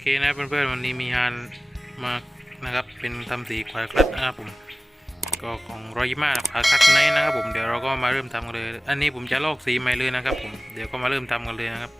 เคนะเพื่อนๆวันนี้มีงานมานะครับเป็นทำสีควายคลัดนะครับผมก็ของรอยมาควาคลัดไนนะครับผมเดี๋ยวเราก็มาเริ่มทำกันเลย อันนี้ผมจะลอกสีใหม่เลยนะครับผมเดี๋ยวก็มาเริ่มทำกันเลยนะครับ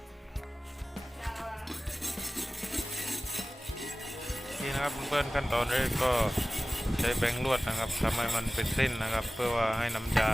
นี่นะครับเพื่อนๆขั้นตอนแรกก็ใช้แบงค์ลวดนะครับทำให้มันเป็นเส้นนะครับ เพื่อว่าให้น้ำยา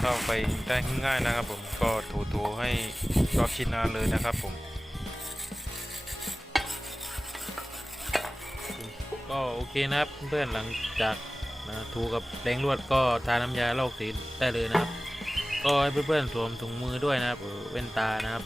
เข้าไปได้ง่ายๆนะครับผมก็ถูๆให้รอบชิ้นงานเลยนะครับผม ก็โอเคนะครับเพื่อนๆหลังจากนะถูกับแรงลวดก็ทาน้ำยาลอกสีได้เลยนะครับ ก็ให้เพื่อนๆสวมถุงมือด้วยนะครับเว้นตานะครับ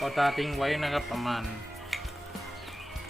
ก็ตาทิ้งไว้นะครับประมาณ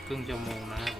ครึ่งชั่วโมงนะครับ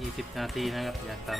ยี่สิบนาทีนะครับ อย่างต่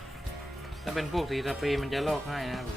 ำถ้าเป็นพวกสีสเปรย์มันจะลอกง่ายนะครับผ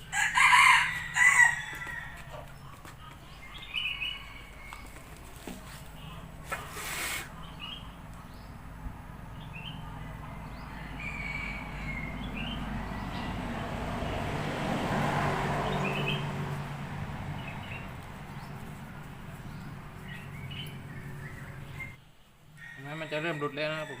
มันจะเริ่มหลุดแล้วนะครับผม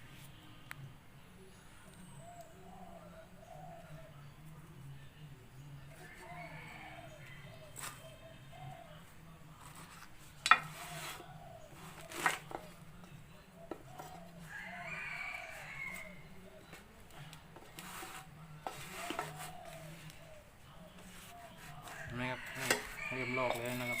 ครับนี่เริ่มลอกแล้วนะครับ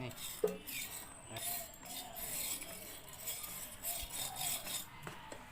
นี่ครับ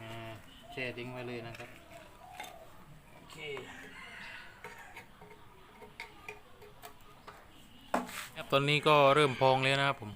อ่า แช่ทิ้งไว้เลยนะครับ โอเคครับตอนนี้ก็เริ่มพองแล้วนะครับผม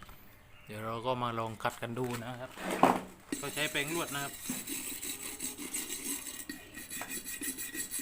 เดี๋ยวเราก็มาลองคัดกันดูนะครับ ก็ใช้แปรงลวดนะครับ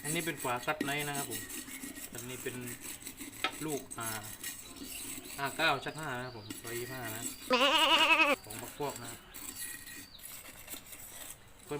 อันนี้เป็นฝาคัดไนท์นะครับผม อันนี้เป็นลูกอ่าห้าเก้าชักห้านะครับผมร้อยยี่ห้านะ ของพักพวกนะครับ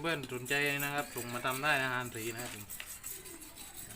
เพื่อนๆสนใจนะครับส่งมาทำได้นะฮานสีนะครับผม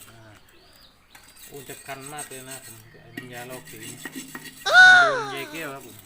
อ่าโอ้จะคันมากเลยนะผมไอ้น้ำยาลอกสีโดนเยแก้วครับผม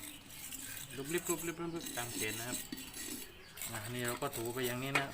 ลุบลิบลุบลิบลุบลิบตามเขนนะครับอ่านี่เราก็ถูไปอย่างนี้นะ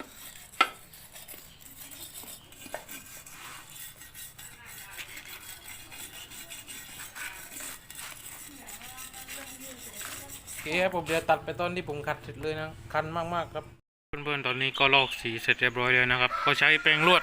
โอเคครับผมเดี๋ยวตัดไปตอนที่ผมขัดเสร็จเลยนะคันมากๆครับ เพื่อนๆตอนนี้ก็ลอกสีเสร็จเรียบร้อยแล้วนะครับ ก็ใช้แปรงลวด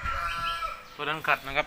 ตัวนั้นขัดนะครับ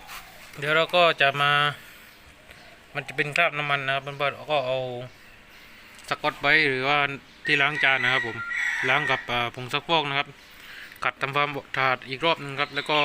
เดี๋ยวเราก็จะมา มันจะเป็นคราบน้ำมันนะครับเพื่อนๆก็เอาสกอตไว้หรือว่าที่ล้างจานนะครับผมล้างกับผงซักฟอกนะครับ ขัดทำความสะอาดอีกรอบหนึงครับ แล้วก็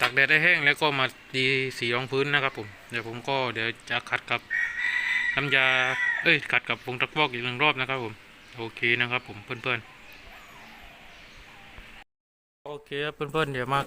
ตากแดดให้แห้งแล้วก็มาดีสีรองพื้นนะครับผมเดี๋ยวผมก็เดี๋ยวจะขัดกับน้ำยาเอ้ยกัดกับผงตะกวอกอีกหนึ่งรอบนะครับผมโอเคนะครับผมเพื่อนๆ โอเคครับเพื่อนๆเดี๋ยวมา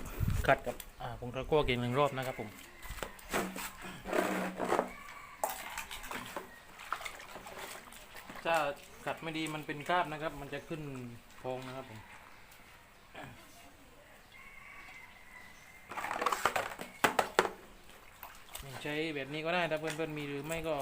กัดกับอ่าผงตะกวอกอีกหนึ่งรอบนะครับผมถ้ากัดไม่ดีมันเป็นคราบนะครับ มันจะขึ้นพองนะครับผมใช้แบบนี้ก็ได้ถ้าเพื่อนๆมีหรือไม่ก็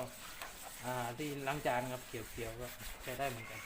อ่าที่ล้างจานครับเกี่ยวๆก็ใช้ได้เหมือนกัน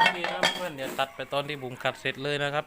อเคครับเพื่อนเดี๋ยวตัดไปตอนที่บุ๋มขัดเสร็จเลยนะครับ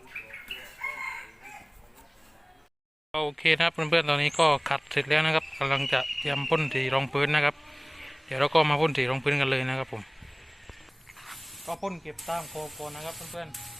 โอเคนะครับเพื่อนๆตอนนี้ก็ขัดเสร็จแล้วนะครับกำลังจะเตรียมพ่นสีรองพื้นนะครับ เดี๋ยวเราก็มาพ่นสีรองพื้นกันเลยนะครับผม ก็พ่นเก็บตามโคโคนนะครับเพื่อนๆ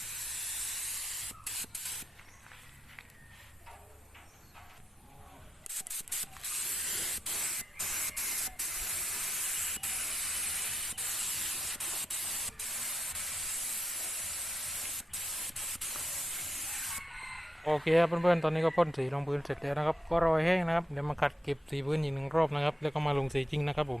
เคครับเพื่อนๆตอนนี้ก็พ่นสีลงพื้นเสร็จแล้วนะครับ ก็รอยแห้งนะครับเดี๋ยวมาขัดเก็บสีพื้นอีกหนึ่งรอบนะครับ แล้วก็มาลงสีจริงนะครับผม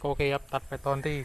ก็โอเคครับตัดไปตอนที่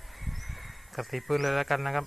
ขัดสีพื้นเลยแล้วกันนะครับ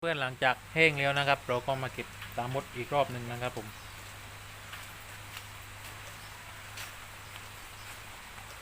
เพื่อนหลังจากแห้งแล้วนะครับ เราก็มาเก็บตามมดอีกรอบหนึ่งนะครับผม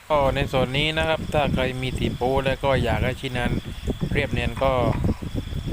ก็ในส่วนนี้นะครับถ้าใครมีสีโป้แล้วก็อยากให้ชิ้นนั้นเรียบเนียนก็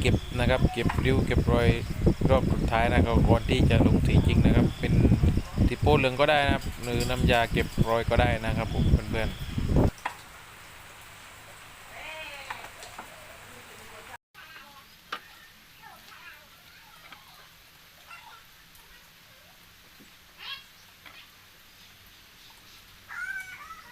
เก็บนะครับ เก็บริ้วเก็บรอยรอบสุดท้ายนะครับก่อนที่จะลงสีจริงนะครับ เป็นติโป้เหลืองก็ได้นะครับ หรือน้ำยาเก็บรอยก็ได้นะครับผมเพื่อนๆ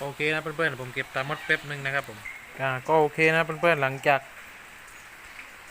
โอเคนะเพื่อนๆผมเก็บตามมดแป๊บหนึ่งนะครับผมอ่าก็โอเคนะเพื่อนๆหลังจาก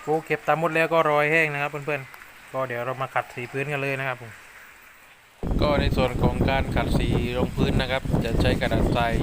กูเก็บตามมดแล้วก็รอยแห้งนะครับเพื่อนๆก็เดี๋ยวเรามาขัดสีพื้นกันเลยนะครับผมก็ในส่วนของการขัดสีลงพื้นนะครับ จะใช้กระดาษทราย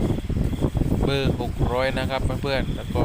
เบอร์600นะครับเพื่อนๆแล้วก็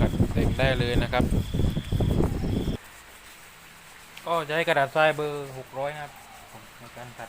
ขัดเต็มได้เลยนะครับ ก็ใช้กระดาษทรายเบอร์600นะครับในการขัด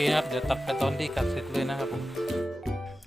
เคครับ เดี๋ยวตัดไปตอนที่กัดเสร็จเลยนะครับผม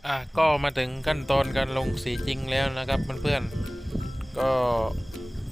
อะก็มาถึงขั้นตอนการลงสีจริงแล้วนะครับเพื่อนๆก็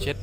เช็ด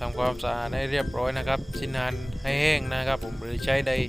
ทำความสะอาดให้เรียบร้อยนะครับ ชิ้นงานให้แห้งนะครับ ผมหรือใช้ไดร์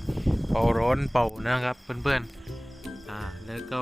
เป่าร้อนเป่านะครับเพื่อนๆอ่าแล้วก็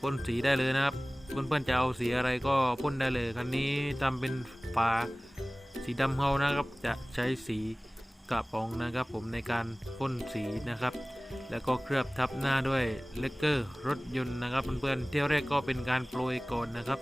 พ่นสีได้เลยนะครับเพื่อนๆจะเอาสีอะไรก็พ่นได้เลยคันนี้ทำเป็นฝาสีดำเงานะครับ จะใช้สีกระป๋องนะครับ ผมในการพ่นสีนะครับ แล้วก็เคลือบทับหน้าด้วยเลกเกอร์รถยนต์นะครับเพื่อนๆเที่ยวแรกก็เป็นการโปรยก่อนนะครับ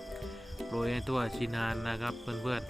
โปรยให้ตัวชินานนะครับเพื่อน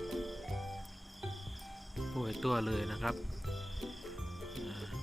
ๆโปรยตัวเลยนะครับ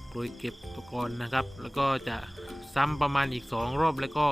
โปรยเก็บอุปกรณ์นะครับ แล้วก็จะซ้ำประมาณอีก 2 รอบแล้วก็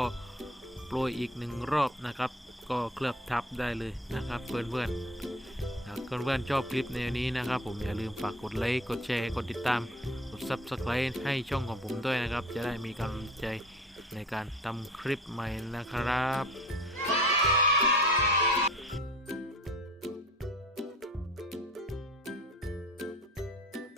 โปรยอีก 1 รอบนะครับ ก็เคลือบทับได้เลยนะครับเพื่อนๆหากเพื่อนๆชอบคลิปแนวนี้นะครับ ผมอย่าลืมฝากกดไลค์กดแชร์กดติดตามกด subscribe ให้ช่องของผมด้วยนะครับ จะได้มีกำลังใจในการทำคลิปใหม่นะครับ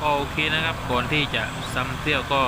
ก็โอเคนะครับก่อนที่จะซ้ำเที่ยวก็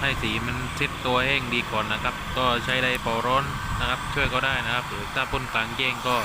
ให้สีมันเซ็ตตัวแห้งดีก่อนนะครับ ก็ใช้ไดเป่าร้อนนะครับ ช่วยก็ได้นะครับ หรือถ้าพ่นกลางแจ้งก็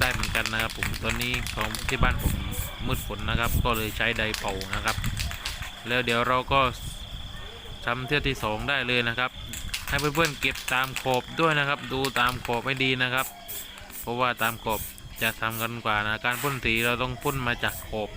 ได้เหมือนกันนะครับ ผมตอนนี้ของที่บ้านผมมืดฝนนะครับ ก็เลยใช้ไดเป่านะครับ แล้วเดี๋ยวเราก็ทำเที่ยวที่สองได้เลยนะครับ ให้เพื่อนๆเก็บตามขอบด้วยนะครับ ดูตามขอบให้ดีนะครับ เพราะว่าตามขอบจะทำกันกว่านะการพ่นสีเราต้องพ่นมาจากขอบ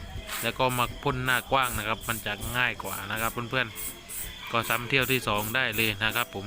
แล้วก็มาพ่นหน้ากว้างนะครับ มันจะง่ายกว่านะครับเพื่อนๆก็ซ้ำเที่ยวที่สองได้เลยนะครับผม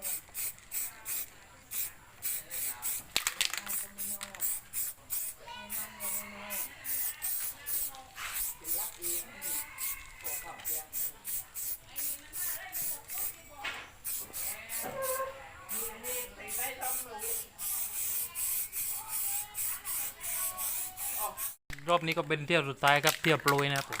รอบนี้ก็เป็นเที่ยวสุดท้ายครับเที่ยวโปรยนะครับผม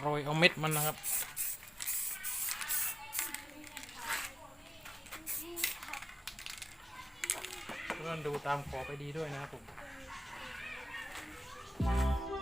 โรยเอาเม็ดมันนะครับเพื่อนดูตามขอไปดีด้วยนะครับผม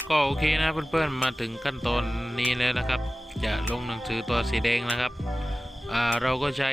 ก็โอเคนะเพื่อนๆมาถึงขั้นตอนนี้แล้วนะครับ จะลงหนังสือตัวสีแดงนะครับอ่าเราก็ใช้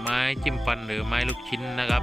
ไม้จิ้มฟันหรือไม้ลูกชิ้นนะครับ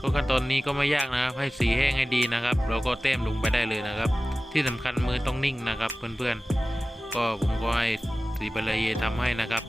ก็ขั้นตอนนี้ก็ไม่ยากนะครับให้สีแห้งให้ดีนะครับ เราก็เต้มลงไปได้เลยนะครับ ที่สำคัญมือต้องนิ่งนะครับ เพื่อนๆ ก็ผมก็ให้สีบาลเยทำให้นะครับ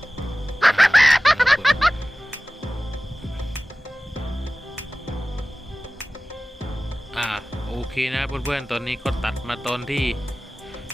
อ่า โอเคนะเพื่อนๆตอนนี้ก็ตัดมาตอนที่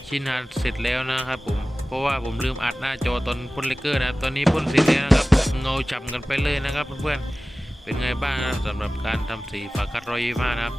ชิ้นหันเสร็จแล้วนะครับผมเพราะว่าผมลืมอัดหน้าจอตอนพ่นเลกเกอร์นะตอนนี้พ่นเสร็จแล้วนะครับเงาจับกันไปเลยนะครับเพื่อนๆเป็นไงบ้างนะสำหรับการทำสีฝาคัดรอยยี่ห้านะครับ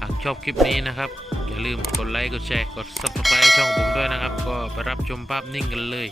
หากชอบคลิปนี้นะครับ อย่าลืมกดไลค์กดแชร์กด subscribe ช่องผมด้วยนะครับ ก็ไปรับชมภาพนิ่งกันเลย